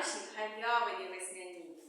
нашій галявині весняній.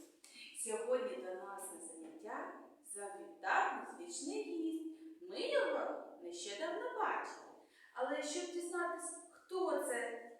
Сьогодні до нас на заняття завітав незвичний гість. Ми його нещодавно бачили. Але щоб дізнатися, хто це,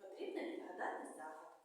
потрібно відгадати загадку.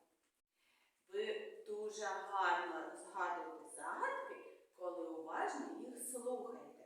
Ви дуже гарно згадуєте загадки, коли уважно їх слухаєте.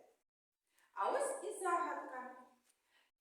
А ось і загадка.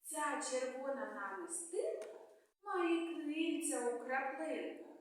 Ця червона намистинка має крильця у краплинках.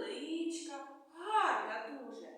Невеличка, гарна дуже.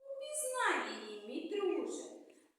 Упізнай її, мій друже.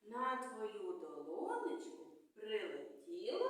На твою долонечку прилетіло.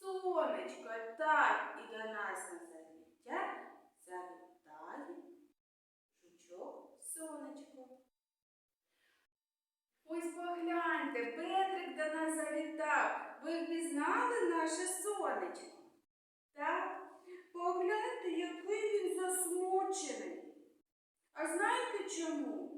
Сонечко, так і до нас на заняття завітає жучок сонечко. Ось погляньте, Петрик до нас завітав. Ви впізнали наше сонечко? Так, погляньте, який він засмучений. А знаєте чому?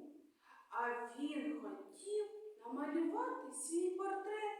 А він хотів намалювати свій портрет,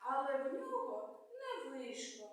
але в нього не вийшло.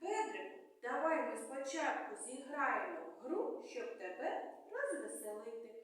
Петрику, давай ми спочатку зіграємо гру, щоб тебе розвеселити.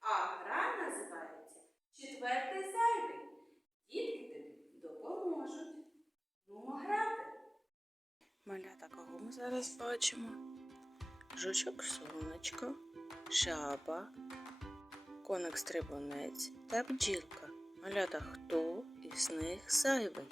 А гра називається Четвертий зайвий. Дітки Кого ми зараз бачимо? Жучок сонечко, жаба, коник стрибунець та бджілка. Малята, хто із них зайвий?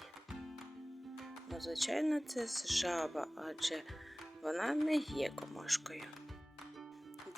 Ну, звичайно, це жаба, адже вона не є комашкою.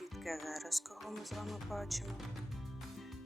Дітки, зараз кого ми з вами бачимо?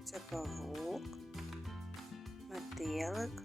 Це павук, метелик,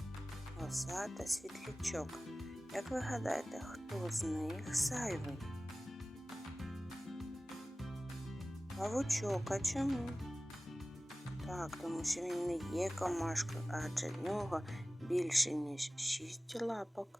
оса та світлячок. Як ви гадаєте, хто з них зайвий? Павучок, а чому? Так, тому що він не є комашкою, адже в нього більше, ніж шість лапок.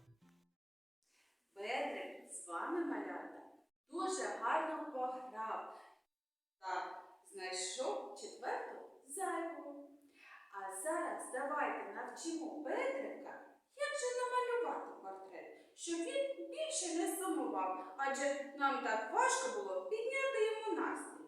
Петрик з вами малята дуже гарно пограв та знайшов четверту зайву. А зараз давайте навчимо Петрика, як же намалювати портрет, щоб він більше не сумував, адже нам так важко було підняти йому настрій.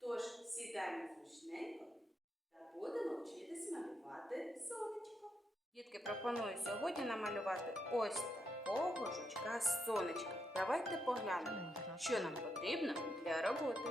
Тож сідаємо зручненько та будемо вчитись малювати сонечко. Дітки, пропоную сьогодні намалювати ось такого жучка сонечка. Давайте поглянемо, що нам потрібно для роботи.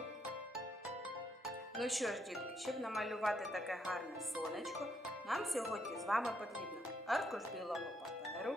Ну що ж, дітки, щоб намалювати таке гарне сонечко, нам сьогодні з вами потрібно аркуш білого паперу,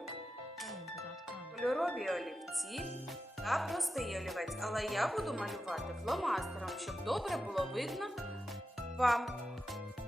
кольорові олівці та простий олівець. Але я буду малювати фломастером, щоб добре було видно вам.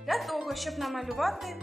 Для того, щоб намалювати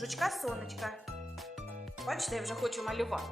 жучка сонечка. Бачите, я вже хочу малювати.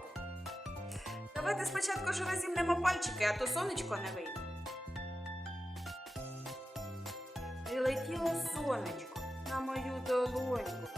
Давайте спочатку ж розімнемо пальчики, а то сонечко не вийде. Прилетіло сонечко на мою долоньку.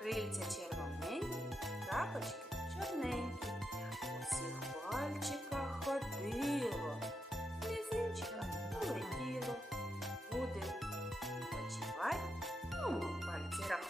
Крильця червоненькі, крапочки чорненькі.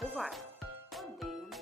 Рахувати. Один,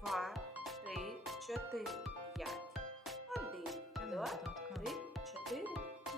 два, три, чотири, п'ять. Один, два, три, чотири,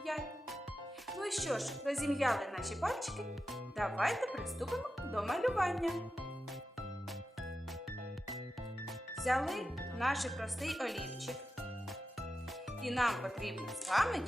п'ять. Ну і що ж, розім'яли наші пальчики. Давайте приступимо до малювання. Взяли наш простий олівчик. І нам потрібно з вами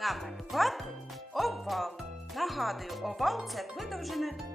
намалювати овал. Нагадую, овал це видовжене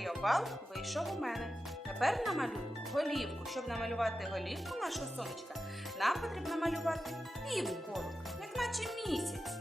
такий овал вийшов у мене. Тепер намалюємо голівку. Щоб намалювати голівку нашого сонечка, нам потрібно малювати півколо, як наче місяць.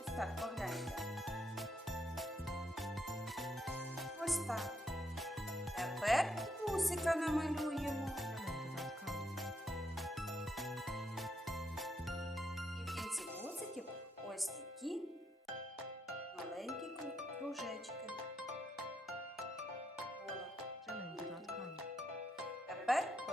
Ось так, погляньте. Ось так. Тепер вусика намалюємо.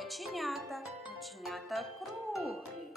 Оченята. Оченята круглі.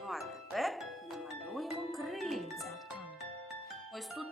Ну а тепер намалюємо крильця. Ось тут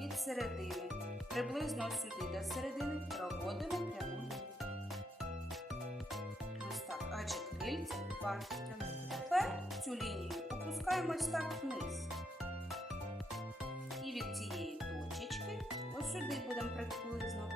від середини. приблизно сюди до середини проводимо пряму. Ось так, адже крильця два. Тепер цю лінію опускаємо ось так вниз. І від цієї точечки ось сюди будемо приблизно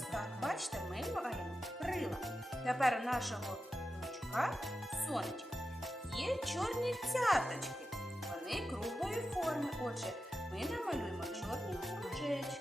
Так, бачите, ми маємо крила. Тепер у нашого жучка, сонечка, є чорні цяточки. Вони круглої форми. Отже, ми намалюємо чорні кружечки.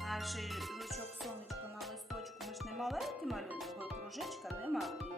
Наш жучок сонечко на листочку ми ж не маленький малюємо, його кружечка не маленькі.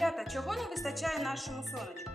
Малята, чого не вистачає нашому сонечку?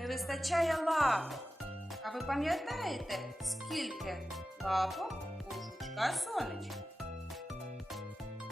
Не вистачає лапок. А ви пам'ятаєте, скільки лапок у жучка сонечка?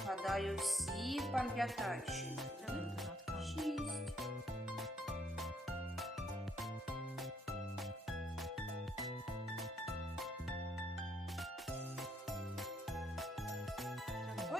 Гадаю, всі пам'ятають, шість.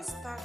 Ось так.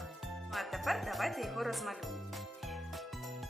Ну, а тепер давайте його розмалюємо.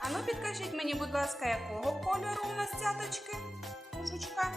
А ну підкажіть мені, будь ласка, якого кольору у нас цяточки у жучка?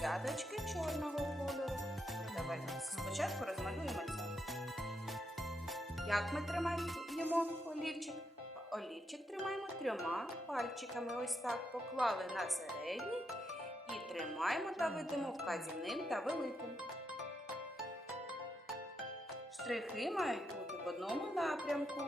Цяточки чорного кольору. Ну, Давайте спочатку розмалюємо цяточки. Як ми тримаємо олівчик? Олівчик тримаємо трьома пальчиками. Ось так поклали на середній і тримаємо та ведемо вказівним та великим. Штрихи мають бути в одному напрямку.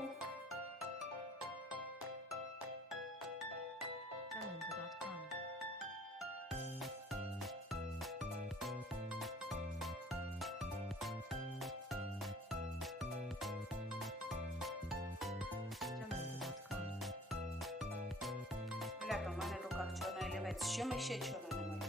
Що ми ще чорно намалюємо?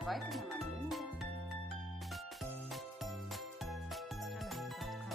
Давайте намалюємо. Jamendo.com.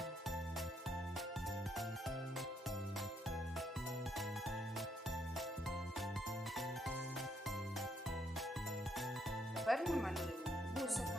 Тепер намалюємо бусика.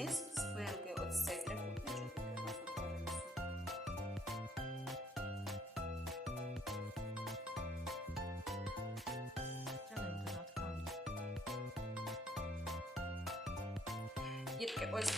І низ спинки. Ось цей трикутничок. Дітки, ось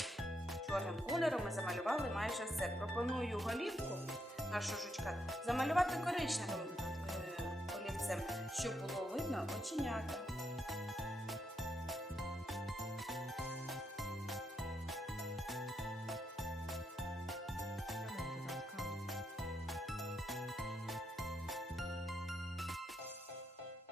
чорним кольором ми замалювали майже все. Пропоную голівку нашого жучка замалювати коричневим е, олівцем, щоб було видно оченята.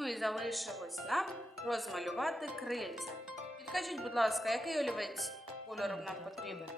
Ну і залишилось нам розмалювати крильця. Підкажіть, будь ласка, який олівець кольором нам потрібен?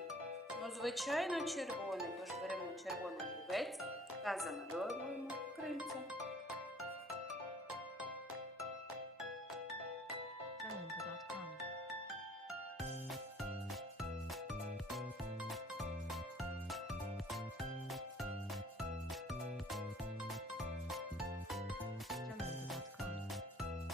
Ну, звичайно, червоний. Тож беремо червоний олівець та замальовуємо крильця.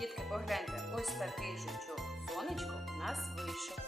Дітки, погляньте, ось такий жучок сонечко у нас вийшов.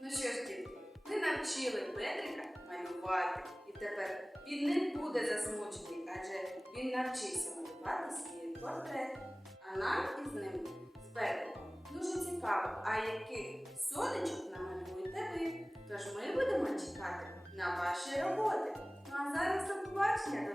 Ну що ж, дітки, ми навчили Петрика малювати. І тепер він не буде засмучений, адже він навчився малювати свій портрет. А нам із ним з Петриком дуже цікаво, а яких сонечок намалюєте ви. Тож ми будемо чекати на ваші роботи. Ну а зараз до побачення,